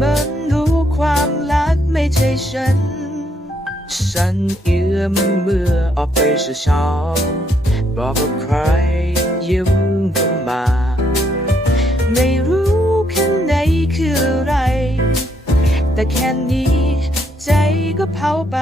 มือนรู้ความรักไม่ใช่ฉัน ฉันเอื้อมเมื่อออกไปช้าๆบอกกับใครยิ้มก็มา ไม่รู้ข้างในคืออะไร แต่แค่นี้ใจก็เผาไป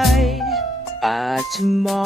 อาจจะมอ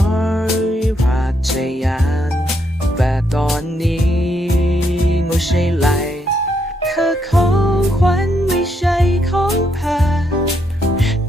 ยรักใจยา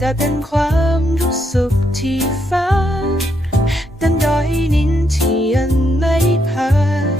แต่เป็นความรู้สึกที่ฟ้าดันดอยนินที่ยังไม่ผ่าน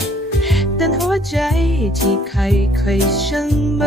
ดันหัวใจที่ใครเคยช่างไหม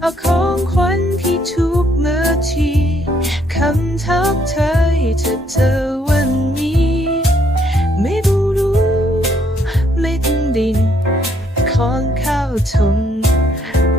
เอาของขวัญที่ทุกเมื่อทีคำทักเธอใหเธอวันนี้ ไม่รู้รู้ไม่ต้องดินของข้าวทง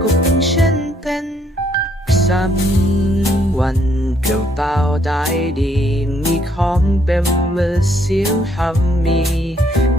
ก็เป็นเช่นเป็นซ้ำ เก่าเต่าได้ดี มีของเป็นมือเสียงหำมี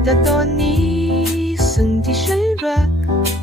แต่ตอนนี้สิ่งที่ฉันรัก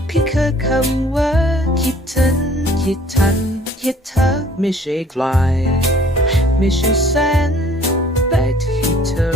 เพียงแค่คำว่าคิดถึงคิดทันคิดเธอไม่ใช่ใครไม่ใช่แสนแต่ที่เธอ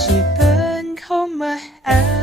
ที่เปินเข้ามาแอบ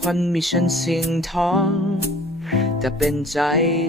ควันมีฉันเสียงทอง แต่เป็นใจ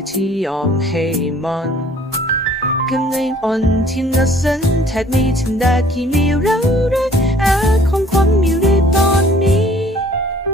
ที่ยอมให้มันกันในอ่อนที่น่าสนแทดมีทันดาที่มีเรารักอาของความมีรีบตอนนี้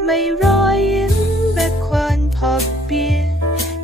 ไม่รอยยิ้มแบบควันพอเปีย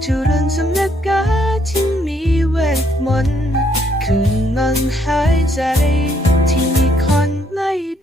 ทุเรื่องสำนักกาที่มีเวทมนต์คืนนั้นหายใจที่มีคน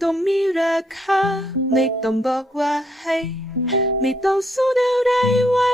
ไม่มีราคา ไม่ต้องบอกว่าให้ ไม่ต้องสู้เดาได้ไว้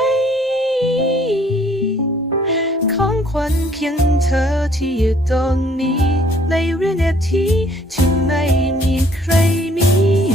ของขวัญเพียงเธอที่อยู่ตรงนี้ ในวินาทีที่ไม่มีใครมี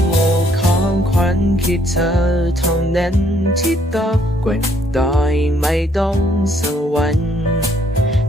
โอ้ของขวัญคือเธอเท่านั้นที่ต้องก็บดอยไม่ต้องสวรรค์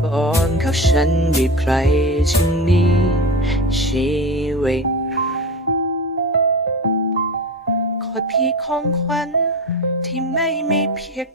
อ่อนเขาฉันบีบใครที่นี้ชีวิต ขอพี่ของขวัญที่ไม่มีเพียง